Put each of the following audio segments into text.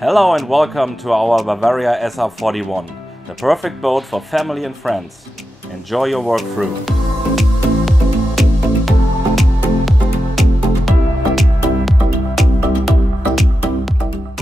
Hello and welcome to our Bavaria SR41, the perfect boat for family and friends. Enjoy your work through.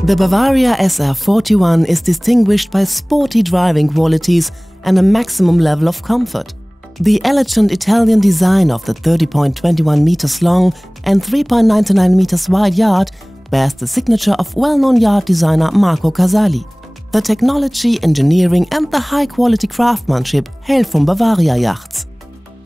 The Bavaria SR41 is distinguished by sporty driving qualities and a maximum level of comfort. The elegant Italian design of the 30.21 meters long and 3.99 meters wide yacht bears the signature of well-known yacht designer Marco Casali. The technology, engineering and the high-quality craftsmanship hail from Bavaria yachts.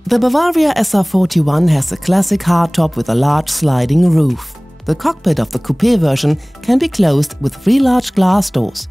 The Bavaria SR41 has a classic hardtop with a large sliding roof. The cockpit of the coupe version can be closed with three large glass doors.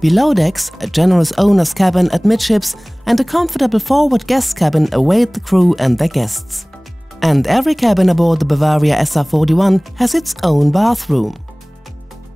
Below decks, a generous owner's cabin amidships and a comfortable forward guest cabin await the crew and their guests. And every cabin aboard the Bavaria SR41 has its own bathroom.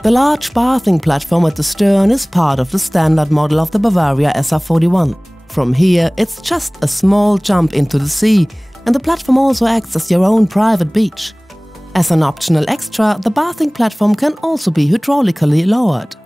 The large bathing platform at the stern is part of the standard model of the Bavaria SR41. From here, it's just a small jump into the sea, and the platform also acts as your own private beach. As an optional extra, the bathing platform can also be hydraulically lowered.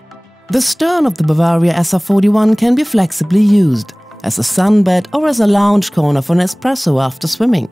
The stern of the Bavaria SR41 can be flexibly used, as a sunbed or as a lounge corner for an espresso after swimming.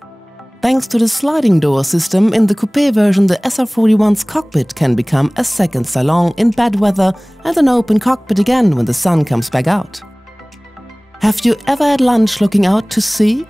Thanks to the sliding door system in the coupe version, the SR41's cockpit can become a second salon in bad weather and an open cockpit again when the sun comes back out. Have you ever had lunch looking out to sea?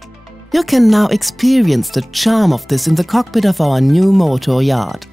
You can now experience the charm of this in the cockpit of our new motor yacht.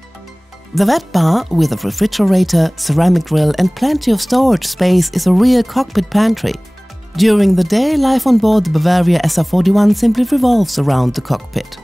The wet bar, with a refrigerator, ceramic grill and plenty of storage space is a real cockpit pantry. During the day, life on board the Bavaria SR41 simply revolves around the cockpit.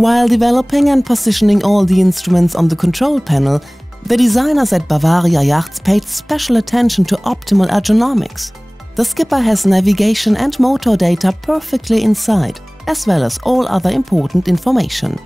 While developing and positioning all the instruments on the control panel, the designers at Bavaria Yachts paid special attention to optimal ergonomics. The skipper has navigation and motor data perfectly inside, as well as all other important information.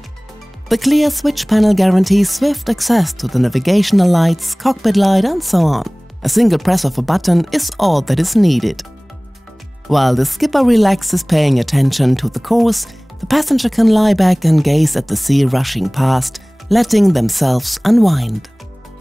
The clear switch panel guarantees swift access to the navigational lights, cockpit light and so on. A single press of a button is all that is needed. While the skipper relaxes paying attention to the course, the passenger can lie back and gaze at the sea rushing past, letting themselves unwind.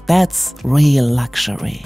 That's real luxury.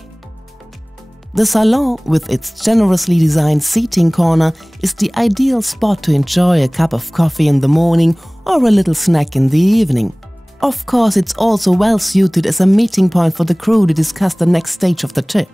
The salon, with its generously designed seating corner, is the ideal spot to enjoy a cup of coffee in the morning or a little snack in the evening. Of course, it's also well suited as a meeting point for the crew to discuss the next stage of the trip.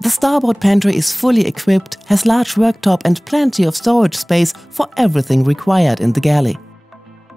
The starboard pantry is fully equipped, has large worktop and plenty of storage space for everything required in the galley.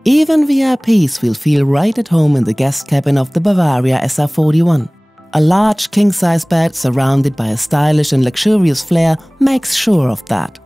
Even VIPs will feel right at home in the guest cabin of the Bavaria SR41. A large king-size bed surrounded by a stylish and luxurious flair makes sure of that.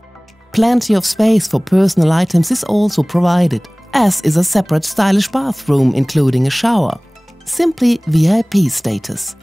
Plenty of space for personal items is also provided, as is a separate stylish bathroom including a shower. Simply VIP status.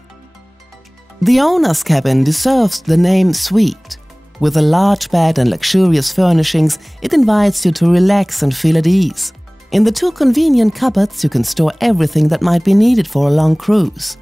The owner's cabin deserves the name suite. With a large bed and luxurious furnishings, it invites you to relax and feel at ease. In the two convenient cupboards, you can store everything that might be needed for a long cruise.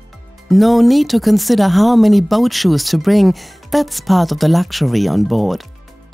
No need to consider how many boat shoes to bring, that's part of the luxury on board.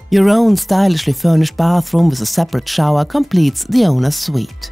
Your own stylishly furnished bathroom with a separate shower completes the owner's suite.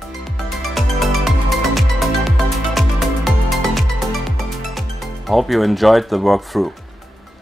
Hope you enjoyed the work through.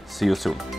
See you soon.